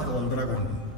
matado al dragón.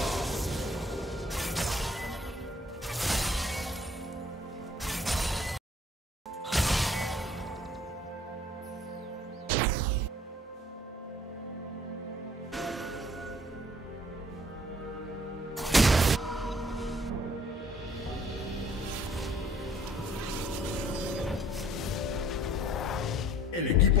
El equipo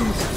Nunca